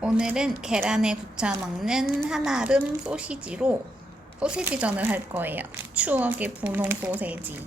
오늘은 계란에 부쳐 먹는 한아름 소시지로 소세지전을 할 거예요. 추억의 분홍 소세지.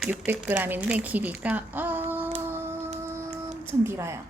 600g인데 길이가 엄청 길어요.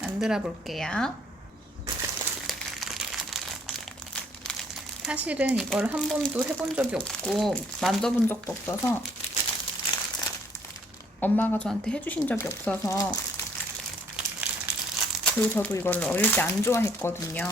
만들어 볼게요. 사실은 이걸 한 번도 해본 적이 없고 만져본 적도 없어서 엄마가 저한테 해주신 적이 없어서 그리고 저도 이거를 어릴 때 안 좋아했거든요.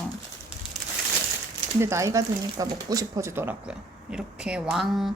근데 나이가 드니까 먹고 싶어지더라고요. 이렇게 왕,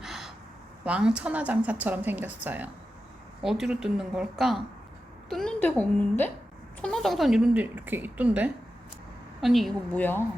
왕 천하장사처럼 생겼어요. 어디로 뜯는 걸까? 뜯는 데가 없는데? 천하장사는 이런 데 이렇게 있던데? 아니, 이거 뭐야?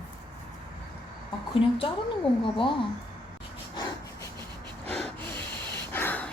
아, 그냥 자르는 건가 봐.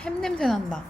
햄 냄새 난다.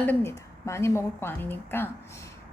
자릅니다. 많이 먹을 거 아니니까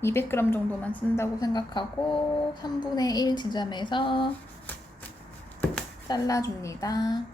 200g 정도만 쓴다고 생각하고 3분의 1 지점에서 잘라줍니다.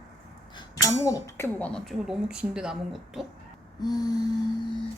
남은 건 어떻게 보관하지? 이거 너무 긴데 남은 것도? 음...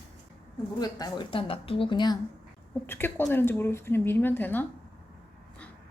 모르겠다. 이거 일단 놔두고 그냥 어떻게 꺼내는지 모르겠어. 그냥 밀면 되나?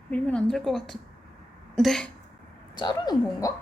밀면 안 될 것 같은. 네. 자르는 건가?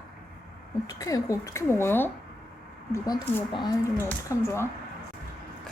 어떻게 그거 어떻게 먹어요? 누구한테 물어봐. 아, 좀 어떻게 하면 좋아?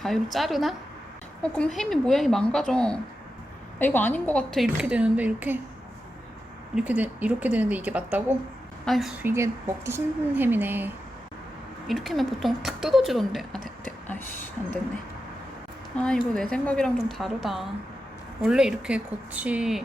가위로 자르나? 어 그럼 햄이 모양이 망가져. 아 이거 아닌 것 같아. 이렇게 되는데 이렇게 이렇게 되 이렇게 되는데 이게 맞다고? 아휴 이게 먹기 힘든 햄이네. 이렇게 하면 보통 탁 뜯어지던데. 아 돼, 돼. 아이씨 안 됐네. 아 이거 내 생각이랑 좀 다르다. 원래 이렇게 겉이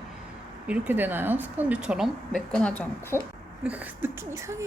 이렇게 되나요? 스펀지처럼 매끈하지 않고? 느낌 이상해.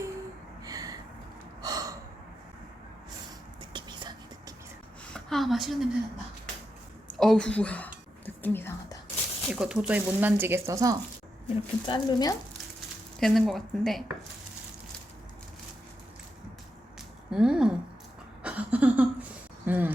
느낌 이상해. 느낌 이상해. 아 마시는 냄새 난다. 어우 느낌 이상하다. 이거 도저히 못 만지겠어서 이렇게 자르면 되는 것 같은데. 음, 음,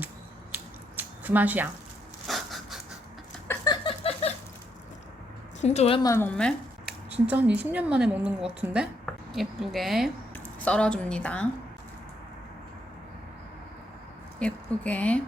그 맛이야. 진짜 오랜만에 먹네. 진짜 한 20년 만에 먹는 것 같은데? 예쁘게 썰어줍니다. 예쁘게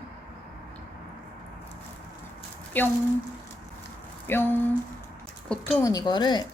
뿅, 뿅. 보통은 이거를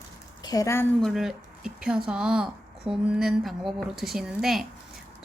계란물을 입혀서 굽는 방법으로 드시는데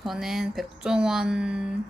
저는 백종원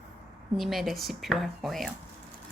님의 레시피로 할 거예요.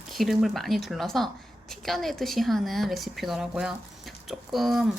기름을 많이 둘러서 튀겨내듯이 하는 레시피더라고요. 조금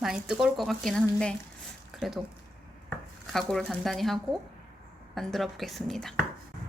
많이 뜨거울 것 같기는 한데 그래도 각오를 단단히 하고 만들어 보겠습니다.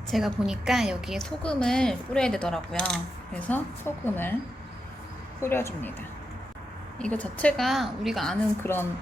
제가 보니까 여기에 소금을 뿌려야 되더라고요. 그래서 소금을 뿌려줍니다. 이거 자체가 우리가 아는 그런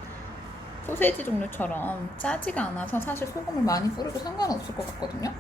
소세지 종류처럼 짜지가 않아서 사실 소금을 많이 뿌려도 상관없을 것 같거든요.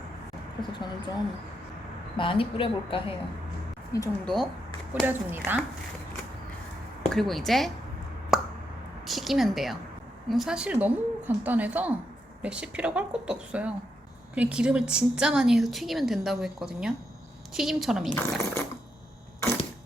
그래서 저는 좀 많이 뿌려볼까 해요. 이 정도 뿌려줍니다. 그리고 이제 튀기면 돼요. 이건 사실 너무 간단해서 레시피라고 할 것도 없어요. 그냥 기름을 진짜 많이 해서 튀기면 된다고 했거든요. 튀김처럼 이니까.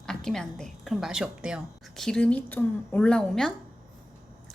아끼면 안 돼. 그럼 맛이 없대요. 기름이 좀 올라오면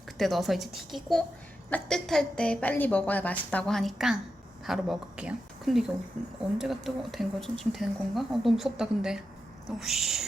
그때 넣어서 이제 튀기고 따뜻할 때 빨리 먹어야 맛있다고 하니까 바로 먹을게요. 근데 이게 언제가 뜨거 된 거지? 지금 되는 건가? 아, 너무 무섭다 근데. 오씨.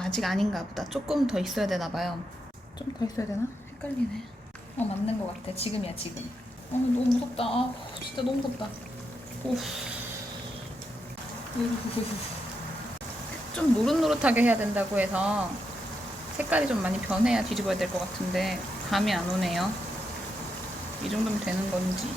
아직 아닌가 보다. 조금 더 있어야 되나 봐요. 좀 더 있어야 되나? 헷갈리네. 어 맞는 것 같아. 지금이야 지금. 아 너무 무섭다. 아 진짜 너무 무섭다. 오. 좀 노릇노릇하게 해야 된다고 해서 색깔이 좀 많이 변해야 뒤집어야 될 것 같은데 감이 안 오네요. 이 정도면 되는 건지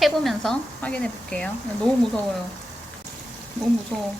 해보면서 확인해 볼게요. 너무 무서워요. 너무 무서워.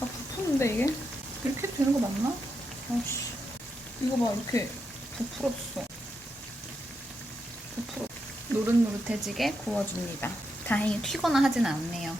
아 부푸는데 이게 이렇게 되는 거 맞나? 아씨 이거 봐 이렇게 부풀었어. 부풀어. 노릇노릇해지게 구워줍니다. 다행히 튀거나 하진 않네요.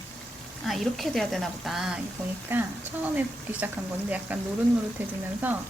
아 이렇게 돼야 되나 보다 보니까 처음에 붓기 시작한 건데 약간 노릇노릇해지면서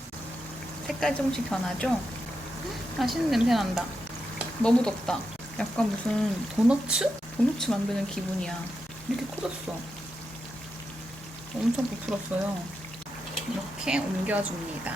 색깔 조금씩 변하죠 맛있는 냄새 난다 너무 덥다 약간 무슨 도너츠? 도너츠 만드는 기분이야 이렇게 커졌어 엄청 부풀었어요. 이렇게 옮겨줍니다.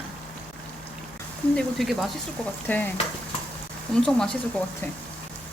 근데 이거 되게 맛있을 것 같아. 엄청 맛있을 것 같아.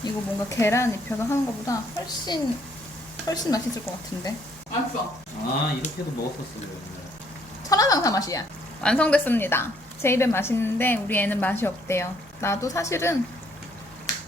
이거 뭔가 계란 입혀서 하는 것보다 훨씬 훨씬 맛있을 것 같은데. 맛있어. 아 이렇게도 먹었었어. 천하장사 맛이야. 완성됐습니다. 제 입엔 맛있는데 우리 애는 맛이 없대요. 나도 사실은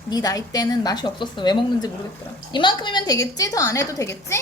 네 나이 때는 맛이 없었어. 왜 먹는지 모르겠더라. 이만큼이면 되겠지? 더 안 해도 되겠지?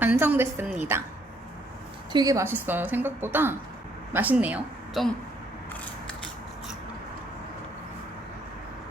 완성됐습니다. 되게 맛있어요. 생각보다 맛있네요. 좀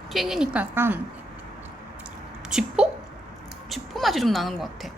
튀기니까 약간 쥐포? 쥐포 맛이 좀 나는 것 같아.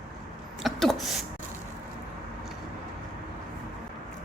아 뜨거.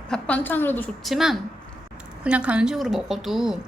밥 반찬으로도 좋지만 그냥 간식으로 먹어도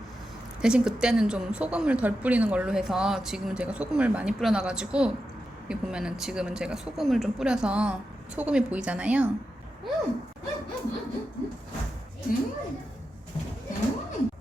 대신 그때는 좀 소금을 덜 뿌리는 걸로 해서 지금은 제가 소금을 많이 뿌려놔가지고 여기 보면은 지금은 제가 소금을 좀 뿌려서 소금이 보이잖아요.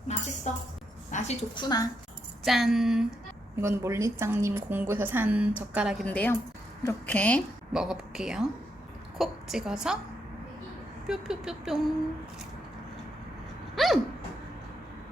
맛있어. 맛이 좋구나. 짠. 이건 몰리짱님 공구에서 산 젓가락인데요. 이렇게 먹어볼게요. 콕 찍어서 뾰뾰뾰뿅. 음!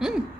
음!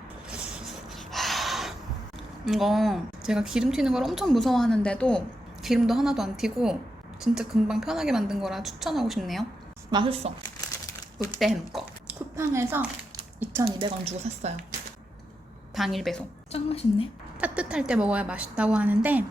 하, 이거 제가 기름 튀는 걸 엄청 무서워하는데도 기름도 하나도 안 튀고 진짜 금방 편하게 만든 거라 추천하고 싶네요. 맛있어. 롯데 햄 거. 쿠팡에서 2,200원 주고 샀어요. 당일 배송. 짱 맛있네. 따뜻할 때 먹어야 맛있다고 하는데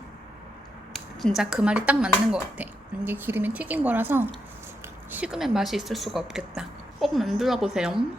진짜 그 말이 딱 맞는 것 같아. 이게 기름이 튀긴 거라서 식으면 맛이 있을 수가 없겠다. 꼭 만들어 보세요.